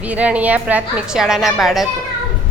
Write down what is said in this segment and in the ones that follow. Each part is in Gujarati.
વિરણિયા પ્રાથમિક શાળાના બાળકો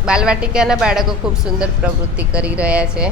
બાલવાટિકાના બાળકો ખૂબ સુંદર પ્રવૃત્તિ કરી રહ્યા છે.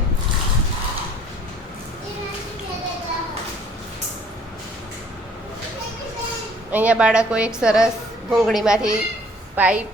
અહીંયા બાળકો એક સરસ ભૂંગળીમાંથી પાઇપ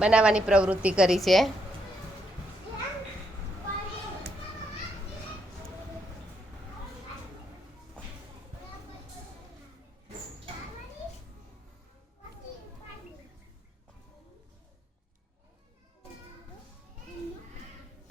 બનાવવાની પ્રવૃત્તિ કરી છે.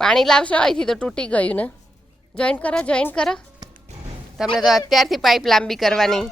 પાણી લાવશો? અહીંથી તો તૂટી ગયું ને. જોઈન કરો જોઈન કરો. તમને તો અત્યારથી પાઇપ લાંબી કરવાની.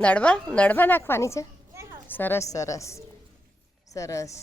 નળમાં નળમાં નાખવાની છે. સરસ સરસ. સરસ.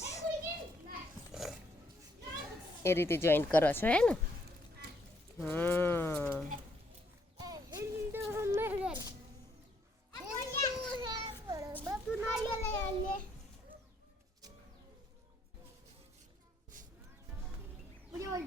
એ રીતે જોઈન કરો છો, હે ને?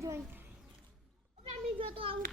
જોઈન જો તો આવું